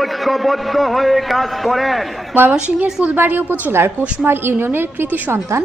ঐক্যবদ্ধ হয়ে কাজ করেন। ময়মনসিংহের ফুলবাড়ী উপজেলার কুশমাইল ইউনিয়নের কৃতি সন্তান,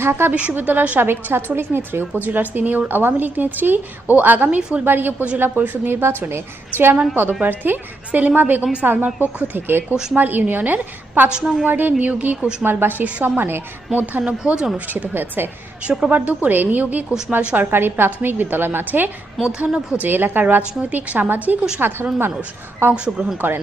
ঢাকা বিশ্ববিদ্যালয়ের সাবেক ছাত্রলীগ নেত্রী, উপজেলার সিনিয়র আওয়ামী লীগ নেত্রী ও আগামী ফুলবাড়ী উপজেলা পরিষদ নির্বাচনে চেয়ারম্যান পদপ্রার্থী সেলিমা বেগম সালমার পক্ষ থেকে কুশমাল ইউনিয়নের পাঁচ নং ওয়ার্ডের নিয়োগী কুশমালবাসীর সম্মানে মধ্যাহ্নভোজ অনুষ্ঠিত হয়েছে। শুক্রবার দুপুরে নিয়োগী কুশমাল সরকারি প্রাথমিক বিদ্যালয় মাঠে মধ্যাহ্নভোজে এলাকার রাজনৈতিক, সামাজিক ও সাধারণ মানুষ অংশগ্রহণ করেন।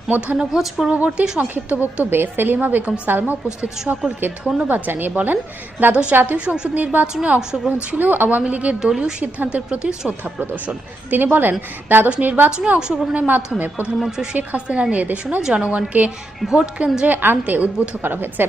মধ্যাহ্নভোজ পূর্ববর্তী সংক্ষিপ্ত বক্তব্যে সেলিমা বেগম সালমা উপস্থিত সকলকে ধন্যবাদ জানিয়ে বলেন, দ্বাদশ জাতীয় সংসদ নির্বাচনে অংশগ্রহণ ছিল আওয়ামী লীগের দলীয় সিদ্ধান্তের প্রতি শ্রদ্ধা প্রদর্শন। তিনি বলেন, দ্বাদশ নির্বাচনে অংশগ্রহণের মাধ্যমে প্রধানমন্ত্রী শেখ হাসিনার নির্দেশনায় জনগণকে ভোট কেন্দ্রে আনতে উদ্বুদ্ধ করা হয়েছে।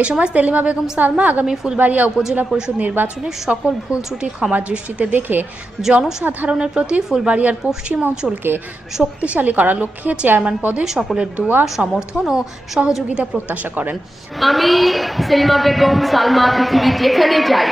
এ সময় সেলিমা বেগম সালমা আগামী ফুলবাড়িয়া উপজেলা পরিষদ নির্বাচনের সকল ভুল ত্রুটি ক্ষমার দৃষ্টিতে দেখে জনসাধারণের প্রতি ফুলবাড়িয়ার পশ্চিম অঞ্চলকে শক্তিশালী করার লক্ষ্যে চেয়ারম্যান পদে সকলের দোয়া, সমর্থন ও সহযোগিতা প্রত্যাশা করেন। আমি সেলিমা বেগম, সালমা পৃথিবী যেখানে যাই,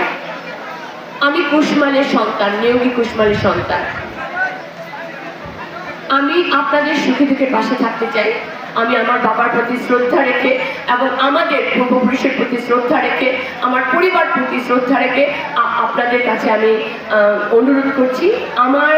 আমি কুশমালের সন্তান, নিয়োগী কুশমালের সন্তান। আমি আপনাদের সুখে দুঃখের পাশে থাকতে চাই। আমি আমার বাবার প্রতি শ্রদ্ধা রেখে এবং আমাদের পূর্বপুরুষের প্রতি শ্রদ্ধা রেখে, আমার পরিবার প্রতি শ্রদ্ধা রেখে আপনাদের কাছে আমি অনুরোধ করছি। আমার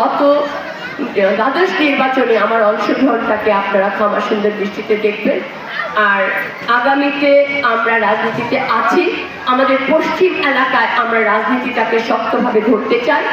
গত দ্বাদশ নির্বাচনে আমার অংশগ্রহণটাকে আপনারা ক্ষমা সুন্দর দৃষ্টিতে দেখবেন। আর আগামীতে আমরা রাজনীতিতে আছি। আমাদের পশ্চিম এলাকায় আমরা রাজনীতিটাকে শক্তভাবে ধরতে চাই।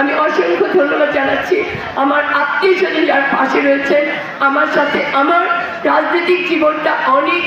আমি অসংখ্য ধন্যবাদ জানাচ্ছি। আমার আত্মীয় স্বজন যার পাশে রয়েছেন, আমার সাথে আমার রাজনৈতিক জীবনটা অনেক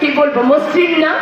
কি বলব, মসৃণ না।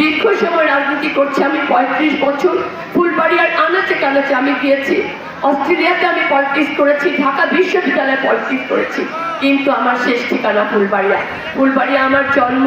দীর্ঘ সময় রাজনীতি করছি আমি পঁয়ত্রিশ বছর ফুলবাড়িয়ার আনাচে কানাচে আমি গিয়েছি, অস্ট্রেলিয়াতে আমি পলিটিক্স করেছি, ঢাকা বিশ্ববিদ্যালয়ে পলিটিক্স করেছি। কিন্তু আমার শেষ ঠিকানা ফুলবাড়িয়া। ফুলবাড়িয়া আমার জন্ম,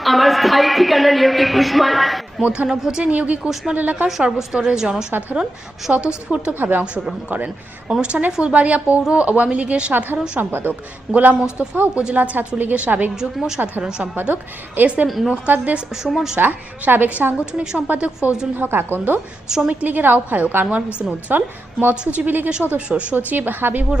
আমার স্থায়ী ঠিকানা নিয়োগী কুসমান মধ্যাহ্নভোজে নিয়োগী কুশমাল এলাকার সর্বস্তরের জনসাধারণ স্বতঃস্ফূর্তভাবে অংশগ্রহণ করেন। অনুষ্ঠানে ফুলবাড়িয়া পৌর আওয়ামী লীগের সাধারণ সম্পাদক গোলাম মোস্তফা, উপজেলা ছাত্রলীগের সাবেক যুগ্ম সাধারণ সম্পাদক এস এম মোকাদ্দেস সুমন শাহ, সাবেক সাংগঠনিক সম্পাদক ফজলুল হক আকন্দ, শ্রমিক লীগের আহ্বায়ক আনোয়ার হোসেন উজ্জ্বল, মৎস্যজীবী লীগের সদস্য সচিব হাবিবুর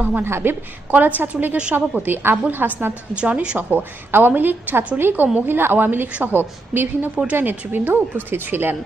রহমান হাবিব, কলেজ ছাত্রলীগের সভাপতি আবুল হাসনাত জনি সহ আওয়ামী লীগ ছাত্রলীগ ও মহিলা আওয়ামী লীগ সহ বিভিন্ন পর্যায়ের নেতৃবৃন্দ উপস্থিত উপস্থিত ছিলেন।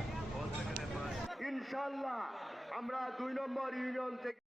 আমরা দুই নম্বর থেকে